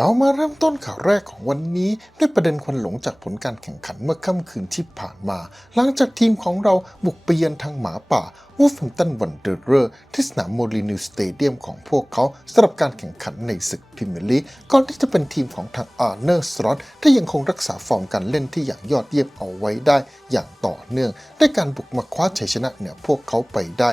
เรามาเริ่มต้นข่าวแรกของวันนี้ด้วยประเด็นควันหลงจากผลการแข่งขันเมื่อค่ำคืนที่ผ่านมา หลังจากทีมของเราบุกไปเยือนทางหมาป่าวูฟแฮมตันวันเดอร์เรอร์ที่สนามโมลินิวสเตเดียมของพวกเขาสำหรับการแข่งขันในศึกพรีเมียร์ลีกก่อนที่จะเป็นทีมของทางอาร์เนอร์สล็อตที่ยังคงรักษาฟอร์มการเล่นที่อย่างยอดเยี่ยมเอาไว้ได้อย่างต่อเนื่องด้วยการบุกมาคว้าชัยชนะเหนือพวกเขาไปได้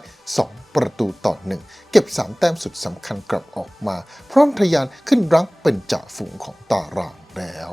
2 ประตูต่อหนึ่งเก็บ 3 แต้มสุดสำคัญกลับออกมา พร้อมทะยานขึ้นรั้งเป็นจ่าฝูงของตารางแล้ว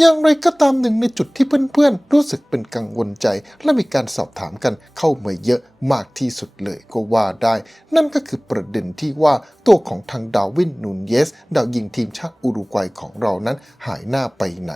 อย่างไรก็ตามหนึ่งในจุดที่เพื่อนๆ รู้สึกเป็นกังวลใจ และมีการสอบถามกันเข้ามาเยอะมากที่สุดเลยก็ว่าได้ นั่นก็คือประเด็นที่ว่าตัวของทางดาวินนูนเยส ดาวยิงทีมชาติอุรุกวัยของเรานั้นหายหน้าไปไหน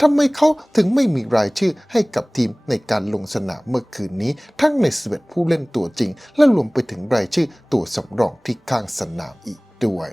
ทำไมเขาถึงไม่มีรายชื่อให้กับทีมในการลงสนามเมื่อคืนนี้ ทั้งในสเวตผู้เล่นตัวจริง และรวมไปถึงรายชื่อตัวสำรองที่ข้างสนามอีกด้วย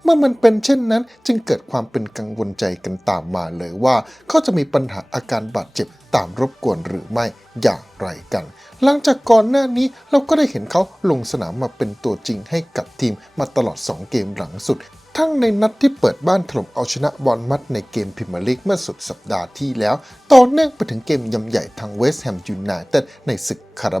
เมื่อมันเป็นเช่นนั้นจึงเกิดความเป็นกังวลใจกันตามมาเลยว่า เขาจะมีปัญหาอาการบาดเจ็บตามรบกวนหรือไม่อย่างไรกัน หลังจากก่อนหน้านี้เราก็ได้เห็นเขาลงสนามมาเป็นตัวจริงให้กับทีมมาตลอด 2 เกมหลังสุด ทั้งในนัดที่เปิดบ้านถล่มเอาชนะบอลมัดในเกมพรีเมียร์ลีกเมื่อสุดสัปดาห์ที่แล้ว ต่อเนื่องไปถึงเกมยำใหญ่ทางเวสต์แฮมยูไนเต็ดในศึกคารา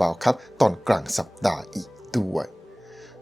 บาวครับตอนกลางสัปดาห์อีกด้วย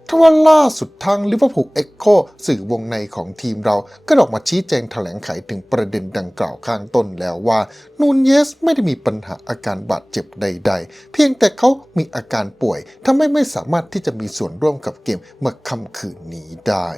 ทว่าล่าสุดทางลิเวอร์พูลเอ็กโคสื่อวงในของทีมเราก็ออกมาชี้แจงแถลงไขถึงประเด็นดังกล่าวข้างต้นแล้วว่านูนเยสไม่ได้มีปัญหาอาการบาดเจ็บใด ๆ เพียงแต่เขามีอาการป่วยทำให้ไม่สามารถที่จะมีส่วนร่วมกับเกมเมื่อค่ำคืนนี้ได้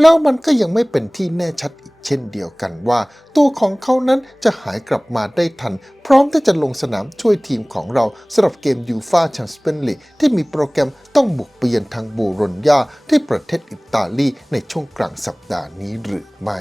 แล้วมันก็ยังไม่เป็นที่แน่ชัดอีกเช่นเดียวกันว่า ตัวของเขานั้นจะหายกลับมาได้ทัน พร้อมที่จะลงสนามช่วยทีมของเราสำหรับเกมยูฟาแชมเปี้ยนลีกที่มีโปรแกรมต้องบุกไปเยือนทางบูรนยาที่ประเทศอิตาลีในช่วงกลางสัปดาห์นี้หรือไม่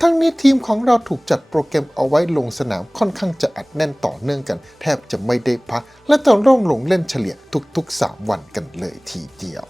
ทั้งนี้ทีมของเราถูกจัดโปรแกรมเอาไว้ลงสนามค่อนข้างจะอัดแน่นต่อเนื่องกัน แทบจะไม่ได้พัก และจะร่องลงเล่นเฉลี่ยทุกๆ 3 วันกันเลยทีเดียว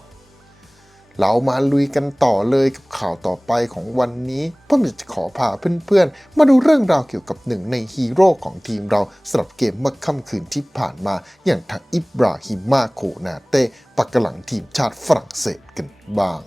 เรามาลุยกันต่อเลยกับข่าวต่อไปของวันนี้ผมอยากจะขอพาเพื่อนๆ มาดูเรื่องราวเกี่ยวกับหนึ่งในฮีโร่ของทีมเราสำหรับเกมเมื่อค่ำคืนที่ผ่านมา อย่างทางอิบราฮิมาโคนาเต้ปักหลังทีมชาติฝรั่งเศสกันบ้าง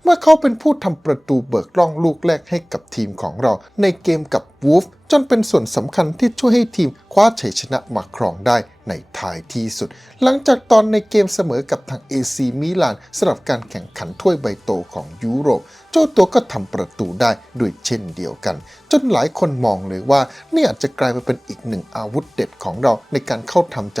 เมื่อเขาเป็นผู้ทำประตูเบิกล่องลูกแรกให้กับทีมของเรา ในเกมกับวูฟจนเป็นส่วนสำคัญที่ช่วยให้ทีมคว้าชัยชนะมาครองได้ ในท้ายที่สุด หลังจากตอนในเกมเสมอกับทาง AC มิลานสำหรับการแข่งขันถ้วยใบโตของยุโรป เจ้าตัวก็ทำประตูได้ด้วยเช่นเดียวกัน จนหลายคนมองเลยว่านี่อาจจะกลายไปเป็นอีกหนึ่งอาวุธเด็ดของเราในการเข้าทำจ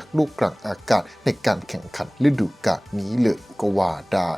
ากลูกกลางอากาศในการแข่งขันฤดูกาลนี้เลยก็ว่าได้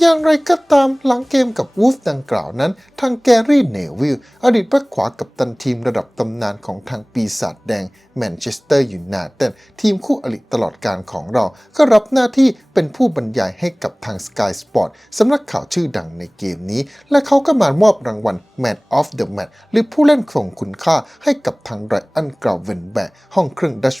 อย่างไรก็ตามหลังเกมกับวูฟดังกล่าวนั้น ทางแกรี่เนวิลอดีตแบ็คขวากับตันทีมระดับตำนานของทางปีศาจแดงแมนเชสเตอร์ยูไนเต็ดทีมคู่อริตลอดการของเรา ก็รับหน้าที่เป็นผู้บรรยายให้กับทาง Sky Sport สำนักข่าวชื่อดังในเกมนี้ และเขาก็มามอบรางวัล Man of the Match หรือผู้เล่นทรงคุณค่าให้กับทางไรอันกราวเวนแบกห้องเครื่องดัช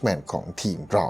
แมนของทีมเรา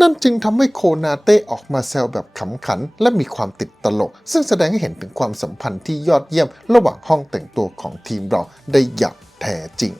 นั่นจึงทำให้โคนาเต้ออกมาแซวแบบขำขัน และมีความติดตลก ซึ่งแสดงให้เห็นถึงความสัมพันธ์ที่ยอดเยี่ยมระหว่างห้องแต่งตัวของทีมเราได้อย่างแท้จริง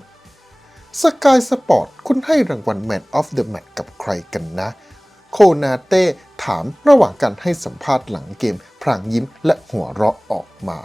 สกายสปอร์ตคุณให้รางวัล Man of the Match กับใครกันนะ โคนาเต้ถามระหว่างการให้สัมภาษณ์หลังเกมพลางยิ้มและหัวเราะออกมา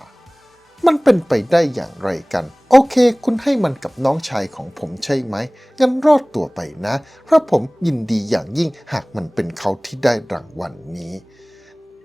มันเป็นไปได้อย่างไรกัน โอเค คุณให้มันกับน้องชายของผมใช่ไหมงั้นรอดตัวไปนะเพราะผมยินดีอย่างยิ่งหากมันเป็นเขาที่ได้รางวัลนนี้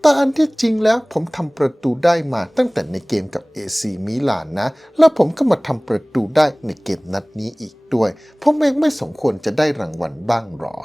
แต่อันที่จริงแล้วผมทำประตูได้มาตั้งแต่ในเกมกับ AC มิลานนะ แล้วผมก็มาทำประตูได้ในเกมนัดนี้อีกด้วย ผมเองไม่สมควรจะได้รางวัลบ้างหรอ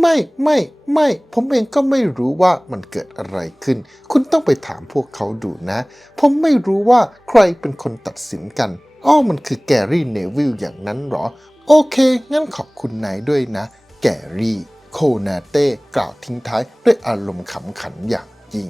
ไม่ไม่ไม่ ผมเองก็ไม่รู้ว่ามันเกิดอะไรขึ้น คุณต้องไปถามพวกเขาดูนะ ผมไม่รู้ว่าใครเป็นคนตัดสินกันอ้อมันคือแกรี่เนวิลอย่างนั้นหรอ โอเค งั้นขอบคุณนายด้วยนะ แกรี่ โคนาเต้กล่าวทิ้งท้ายด้วยอารมณ์ขำขันอย่างยิ่ง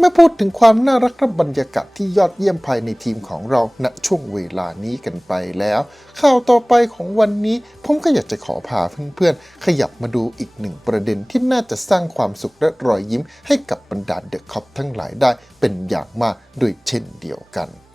เมื่อพูดถึงความน่ารักและบรรยากาศที่ยอดเยี่ยมภายในทีมของเราณช่วงเวลานี้กันไปแล้ว ข่าวต่อไปของวันนี้ ผมก็อยากจะขอพาเพื่อนๆ ขยับมาดูอีกหนึ่งประเด็นที่น่าจะสร้างความสุขและรอยยิ้มให้กับบรรดาเดอะคอปทั้งหลายได้เป็นอย่างมากด้วยเช่นเดียวกัน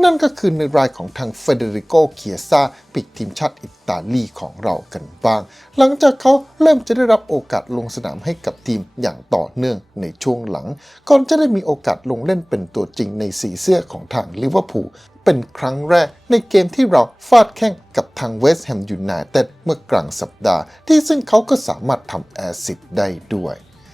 นั่นก็คือในรายของทางเฟเดริโกเคียซาปีกทีมชาติอิตาลีของเรากันบ้าง หลังจากเขาเริ่มจะได้รับโอกาสลงสนามให้กับทีมอย่างต่อเนื่องในช่วงหลัง ก่อนจะได้มีโอกาสลงเล่นเป็นตัวจริงในสีเสื้อของทางลิเวอร์พูลเป็นครั้งแรกในเกมที่เราฟาดแข่งกับทางเวสต์แฮมยูไนเต็ดเมื่อกลางสัปดาห์ ที่ซึ่งเขาก็สามารถทำแอซิดได้ด้วย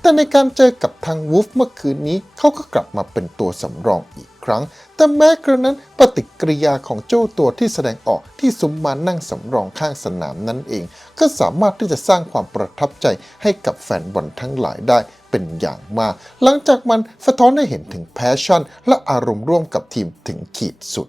แต่ในการเจอกับทางวูฟเมื่อคืนนี้เขาก็กลับมาเป็นตัวสำรองอีกครั้ง แต่แม้กระนั้นปฏิกิริยาของเจ้าตัวที่แสดงออกที่ซุ้มมานั่งสำรองข้างสนามนั่นเอง ก็สามารถที่จะสร้างความประทับใจให้กับแฟนบอลทั้งหลายได้เป็นอย่างมาก หลังจากมันสะท้อนให้เห็นถึงแพชชั่น และอารมณ์ร่วมกับทีมถึงขีดสุด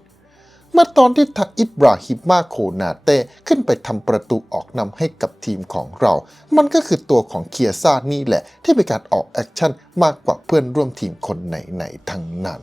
มื่อตอนที่ทางอิบราฮิมาโคนาเต้ขึ้นไปทำประตูออกนำให้กับทีมของเรา มันก็คือตัวของเคียซ่านี่แหละ ที่เป็นการออกแอคชั่นมากกว่าเพื่อนร่วมทีมคนไหนๆทั้งนั้น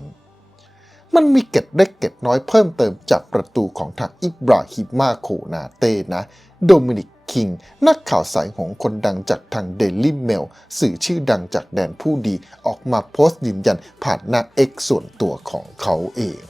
มันมีเก็ดเล็กเก็ดน้อยเพิ่มเติมจากประตูของทางอิบราฮิมาโคนาเต้นะ โดมินิกคิง นักข่าวสายหงคนดังจากทางเดลิเมลสื่อชื่อดังจากแดนผู้ดีออกมาโพสต์ยืนยันผ่านหน้าเอ็กส่วนตัวของเขาเอง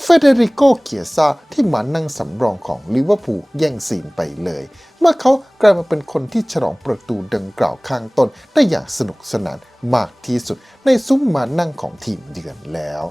เฟเดริโกเคียซาที่มานั่งสำรองของลิเวอร์พูลแย่งซีนไปเลย เมื่อเขากลายมาเป็นคนที่ฉลองประตูดังกล่าวข้างต้นได้อย่างสนุกสนานมากที่สุดในซุ้มมานั่งของทีมเยือนแล้ว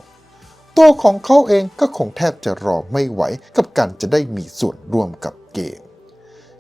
ตัวของเขาเองก็คงแทบจะรอไม่ไหวกับการจะได้มีส่วนร่วมกับเกม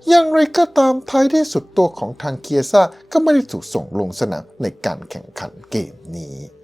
อย่างไรก็ตามท้ายที่สุดตัวของทางเคียซ่าก็ไม่ได้ถูกส่งลงสนามในการแข่งขันเกมนี้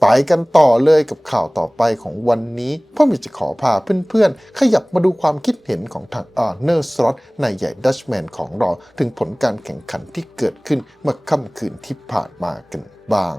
ไปกันต่อเลยกับข่าวต่อไปของวันนี้พ่อมีจะขอพาเพื่อนๆ ขยับมาดูความคิดเห็นของทางอาร์เนอร์สล็อตนายใหญ่ดัชแมนของเรา ถึงผลการแข่งขันที่เกิดขึ้นเมื่อค่ำคืนที่ผ่านมากันบ้าง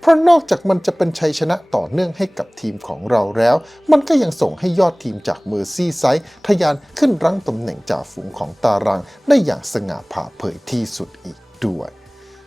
เพราะนอกจากมันจะเป็นชัยชนะต่อเนื่องให้กับทีมของเราแล้ว มันก็ยังส่งให้ยอดทีมจากเมอร์ซี่ไซด์ทะยานขึ้นรั้งตำแหน่งจ่าฝูงของตารางได้อย่างสง่าผ่าเผยที่สุดอีกด้วย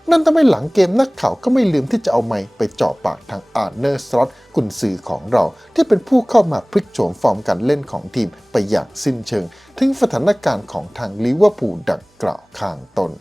นั่นทำให้หลังเกมนักข่าวก็ไม่ลืมที่จะเอาไมค์ไปเจาะปากทางอาร์เนอร์สล็อตกุนซือของเรา ที่เป็นผู้เข้ามาพลิกโฉมฟอร์มการเล่นของทีมไปอย่างสิ้นเชิง ถึงสถานการณ์ของทางลิเวอร์พูลดังกล่าวข้างต้น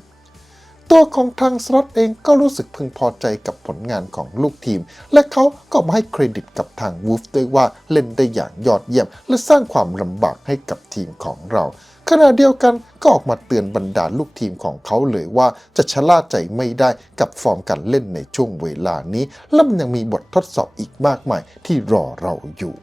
ตัวของทางสล็อตเองก็รู้สึกพึงพอใจกับผลงานของลูกทีม และเขาก็มาให้เครดิตกับทางวูฟด้วยว่าเล่นได้อย่างยอดเยี่ยม และสร้างความลำบากให้กับทีมของเราขณะเดียวกันก็ออกมาเตือนบรรดาลูกทีมของเขาเลยว่าจะชะล่าใจไม่ได้กับฟอร์มการเล่นในช่วงเวลานี้ และมันยังมีบททดสอบอีกมากมายที่รอเราอยู่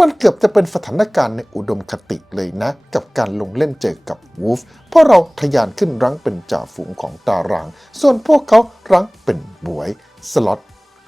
มันเกือบจะเป็นสถานการณ์ในอุดมคติเลยนะ กับการลงเล่นเจอกับวูฟ เพราะเราทะยานขึ้นรั้งเป็นจ่าฝูงของตาราง ส่วนพวกเขารั้งเป็นบวย สล็อต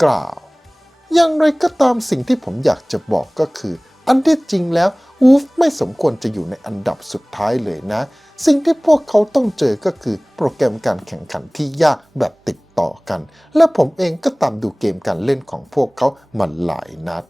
กล่าว อย่างไรก็ตามสิ่งที่ผมอยากจะบอกก็คือ อันที่จริงแล้ววูฟไม่สมควรจะอยู่ในอันดับสุดท้ายเลยนะ สิ่งที่พวกเขาต้องเจอก็คือโปรแกรมการแข่งขันที่ยากแบบติดต่อกัน และผมเองก็ตามดูเกมการเล่นของพวกเขามาหลายนัด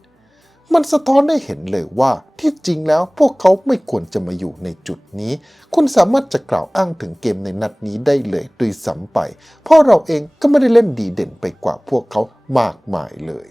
มันสะท้อนได้เห็นเลยว่าที่จริงแล้วพวกเขาไม่ควรจะมาอยู่ในจุดนี้ คุณสามารถจะกล่าวอ้างถึงเกมในนัดนี้ได้เลยโดยซ้ำไป เพราะเราเองก็ไม่ได้เล่นดีเด่นไปกว่าพวกเขามากมายเลย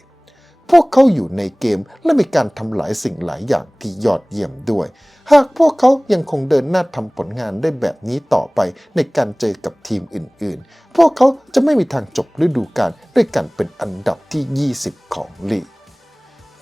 พวกเขาอยู่ในเกมและมีการทำหลายสิ่งหลายอย่างที่ยอดเยี่ยมด้วย หากพวกเขายังคงเดินหน้าทำผลงานได้แบบนี้ต่อไปในการเจอกับทีมอื่นๆ พวกเขาจะไม่มีทางจบฤดูกาลด้วยการเป็นอันดับที่ 20 ของลีก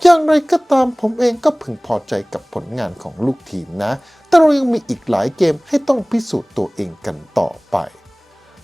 อย่างไรก็ตามผมเองก็พึงพอใจกับผลงานของลูกทีมนะ แต่เรายังมีอีกหลายเกมให้ต้องพิสูจน์ตัวเองกันต่อไป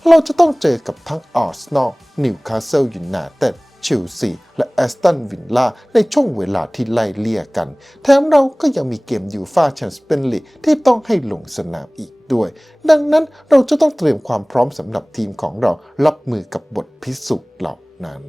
เราจะต้องเจอกับทั้งอาร์เซนอลนิวคาสเซิลยูไนเต็ดเชลซีและแอสตันวินล่าในช่วงเวลาที่ไล่เลี่ยกัน แถมเราก็ยังมีเกมยูฟาแชมเปี้ยนลีกที่ต้องให้ลงสนามอีกด้วย ดังนั้นเราจะต้องเตรียมความพร้อมสำหรับทีมของเรารับมือกับบทพิสูจน์เหล่านั้น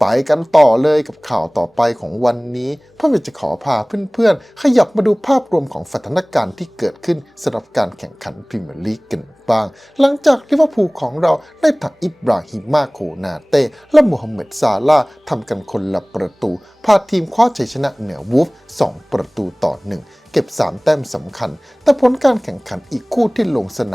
ไปกันต่อเลยกับข่าวต่อไปของวันนี้พ่อเวจะขอพาเพื่อนๆ ขยับมาดูภาพรวมของสถานการณ์ที่เกิดขึ้นสำหรับการแข่งขันพรีเมียร์ลีกกันบ้าง หลังจากลิเวอร์พูลของเราได้ถักอิบราฮิมาโคนาเต้และมูฮัมเหม็ดซาลาทำกันคนละประตู พาทีมคว้าชัยชนะเหนือวูฟ 2 ประตูต่อหนึ่งเก็บ 3 แต้มสำคัญ แต่ผลการแข่งขันอีกคู่ที่ลงสน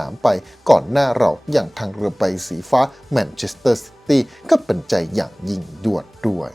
ามไปก่อนหน้าเราอย่างทางเรือใบสีฟ้าแมนเชสเตอร์ซิ ตี้ก็เป็นใจอย่างยิ่งยวดด้วย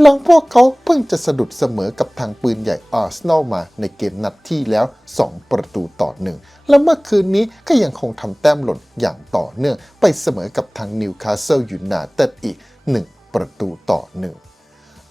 หลังพวกเขาเพิ่งจะสะดุดเสมอกับทางปืนใหญ่อาร์เซนอลมาในเกมนัดที่แล้ว 2 ประตูต่อหนึ่ง และเมื่อคืนนี้ก็ยังคงทำแต้มหล่นอย่างต่อเนื่อง ไปเสมอกับทางนิวคาสเซิลยูไนเต็ดอีก 1 ประตูต่อหนึ่ง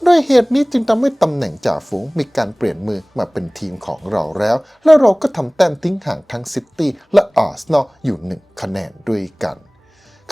ด้วยเหตุนี้จึงทำให้ตำแหน่งจ่าฝูงมีการเปลี่ยนมือมาเป็นทีมของเราแล้ว และเราก็ทำแต้มทิ้งห่างทั้งซิตี้และอาร์เซนอลอยู่หนึ่งคะแนนด้วยกัน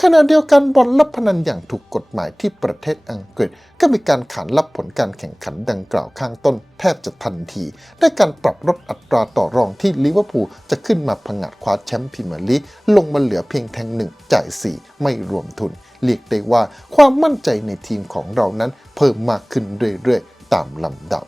ขณะเดียวกันบอลลับพนันอย่างถูกกฎหมายที่ประเทศอังกฤษ ก็มีการขานรับผลการแข่งขันดังกล่าวข้างต้นแทบจะทันทีด้วยการปรับลดอัตราต่อรองที่ลิเวอร์พูลจะขึ้นมาผงาดคว้าแชมป์พรีเมียร์ลีกลงมาเหลือเพียงแทงหนึ่งจ่าย 4 ไม่รวมทุน เรียกได้ว่าความมั่นใจในทีมของเรานั้นเพิ่มมากขึ้นเรื่อยๆ ตามลำดับ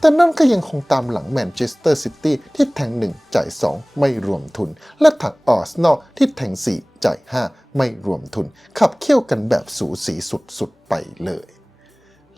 แต่นั่นก็ยังคงตามหลังแมนเชสเตอร์ซิตี้ที่แทง 1 จ่าย 2 ไม่รวมทุน และถังออร์สนอลที่แทง 4 จ่าย 5 ไม่รวมทุน ขับเคี่ยวกันแบบสูสีสุดๆไปเลย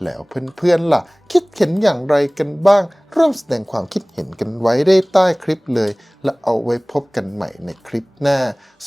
แล้วเพื่อนๆล่ะ คิดเห็นอย่างไรกันบ้าง ร่วมแสดงความคิดเห็นกันไว้ได้ใต้คลิปเลย และเอาไว้พบกันใหม่ในคลิปหน้า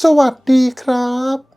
สวัสดีครับ